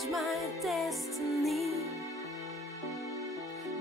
change my destiny?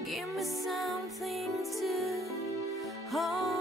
Give me something to hold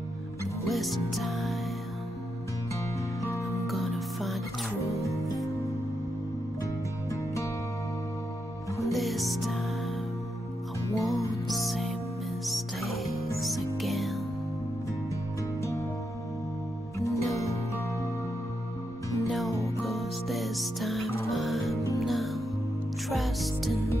trusting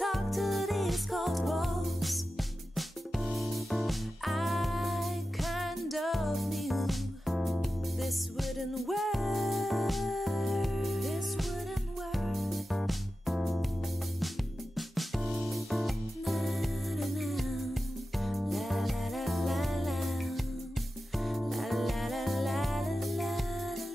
talk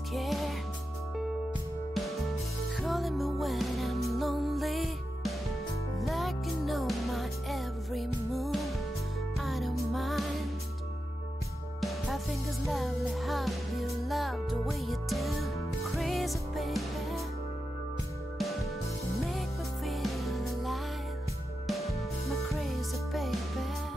care.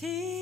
Tears,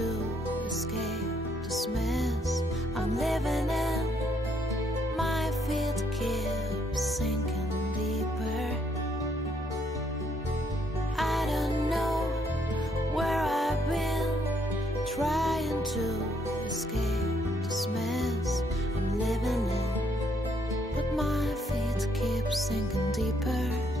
trying to escape this mess I'm living in, but my feet keep sinking deeper.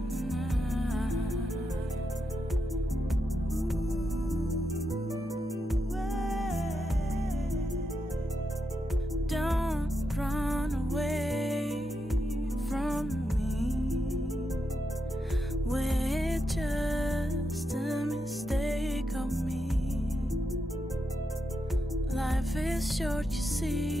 see.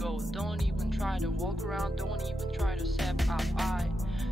go. Don't even try to walk around, don't even try to step up. I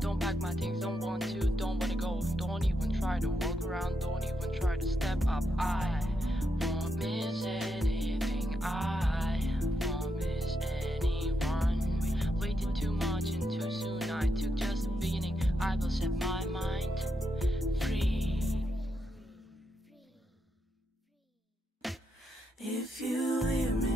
don't pack my things, don't want to, don't wanna go. Don't even try to walk around, don't even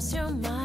lost your mind.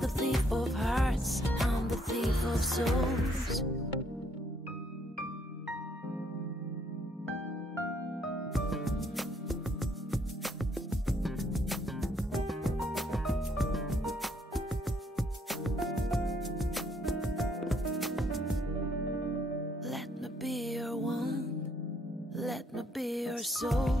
soul.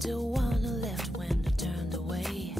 The one who left when I turned away.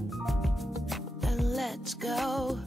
And let's go.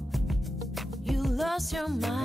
You lost your mind.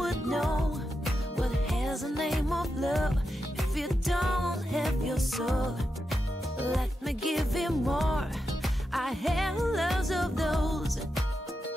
would know what has a name of love if you don't have your soul. Let me give you more. I have loves of those.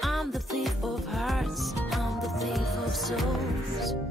I'm the thief of hearts, I'm the thief of souls.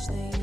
flash, they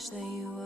wish that you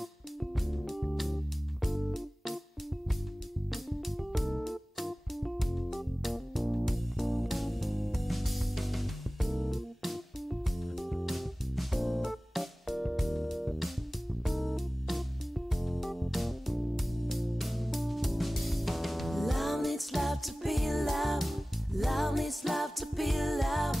Love needs love to be loved.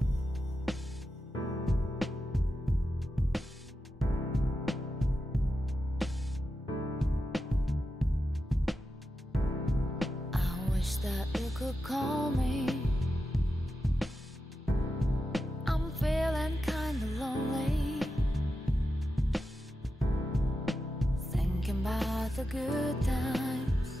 thinking about the good times,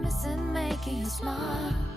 missing making you smile.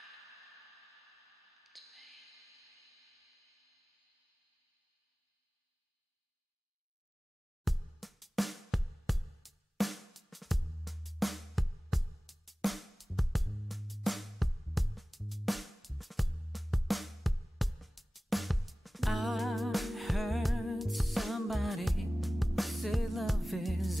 is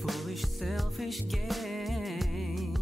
foolish, selfish game.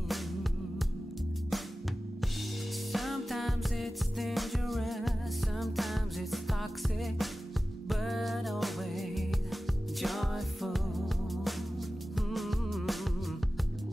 Sometimes it's dangerous, sometimes it's toxic, but always joyful. Mm-hmm.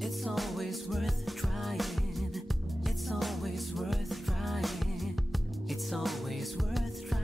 It's always worth trying, it's always worth trying, it's always worth trying.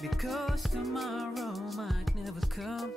Because tomorrow might never come.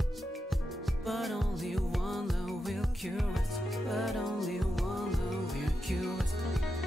But only one love will cure us. But only one love will cure us.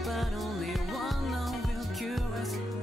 But only one love will cure us.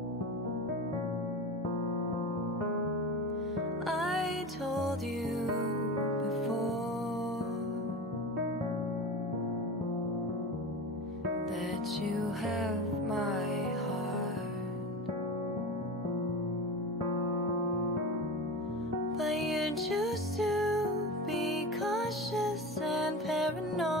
choose to be cautious and paranoid.